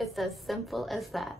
It's as simple as that.